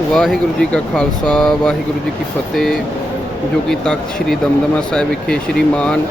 ਵਾਹਿਗੁਰੂ ਜੀ ਕਾ ਖਾਲਸਾ, ਵਾਹਿਗੁਰੂ ਜੀ ਕੀ ਫਤਿਹ, ਜੋ ਕਿ ਤਖਤ ਸ੍ਰੀ ਦਮਦਮਾ ਸਾਹਿਬ ਵਿਖੇ ਸ਼੍ਰੀ ਮਾਨ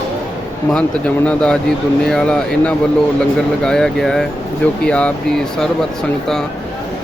ਮਹੰਤ ਜਮਨਾ ਦਾਸ ਜੀ ਦੁੰਨੇ ਵਾਲਾ ਇਹਨਾਂ ਵੱਲੋਂ ਲੰਗਰ ਲਗਾਇਆ ਗਿਆ ਹੈ, ਜੋ ਕਿ ਆਪ ਜੀ ਸਰਬਤ ਸੰਗਤਾਂ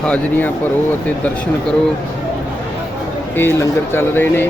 ਹਾਜ਼ਰੀਆਂ ਭਰੋ ਅਤੇ ਦਰਸ਼ਨ ਕਰੋ। ਇਹ ਲੰਗਰ ਚੱਲ ਰਹੇ ਨੇ।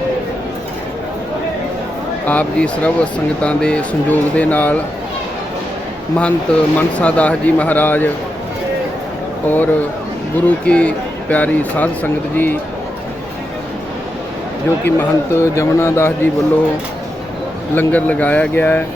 ਆਪ ਜੀ ਸਰਬਤ ਸੰਗਤਾਂ ਦੇ ਸੰਯੋਗ ਦੇ ਨਾਲ ਮਹੰਤ ਮਨਸਾ ਦਾਸ ਜੀ ਮਹਾਰਾਜ ਔਰ ਗੁਰੂ ਕੀ ਪਿਆਰੀ ਸਾਧ ਸੰਗਤ ਜੀ, ਜੋ ਕਿ ਮਹੰਤ ਜਮਨਾ ਦਾਸ ਜੀ ਵੱਲੋਂ ਲੰਗਰ ਲਗਾਇਆ ਗਿਆ ਹੈ।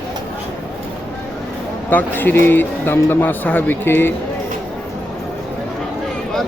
ਤਖਤ ਸ੍ਰੀ ਦਮਦਮਾ ਸਾਹਿਬ ਵਿਖੇ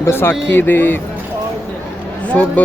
ਵਿਸਾਖੀ ਦੇ ਸ਼ੁਭ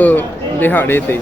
ਦਿਹਾੜੇ ਤੇ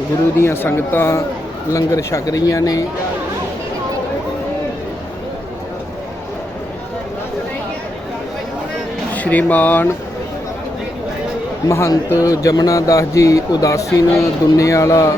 ਗੁਰੂ ਦੀਆਂ ਸੰਗਤਾਂ ਲੰਗਰ ਛਕ ਰਹੀਆਂ ਨੇ। ਸ਼੍ਰੀਮਾਨ ਮਹੰਤ ਜਮਨਾ ਦਾਸ ਜੀ ਉਦਾਸੀਨ ਦੁੰਨੇ ਵਾਲਾ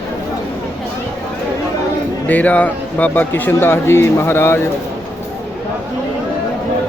ਡੇਰਾ ਬਾਬਾ ਕਿਸ਼ਨ ਦਾਸ ਜੀ ਮਹਾਰਾਜ।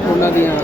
ਉਹਨਾਂ ਦੀਆਂ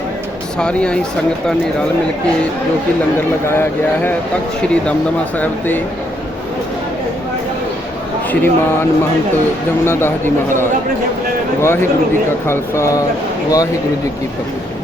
ਸਾਰੀਆਂ ਹੀ ਸੰਗਤਾਂ ਨੇ ਰਲ ਮਿਲ ਕੇ ਜੋ ਕਿ ਲੰਗਰ ਲਗਾਇਆ ਗਿਆ ਹੈ, ਤਖਤ ਸ੍ਰੀ ਦਮਦਮਾ ਸਾਹਿਬ ਤੇ ਸ਼੍ਰੀਮਾਨ ਮਹੰਤ ਜਮਨਾ ਦਾਸ ਜੀ ਮਹਾਰਾਜ। ਵਾਹਿਗੁਰੂ ਜੀ ਕਾ ਖਾਲਸਾ, ਵਾਹਿਗੁਰੂ ਜੀ ਕੀ ਫਤਿਹ।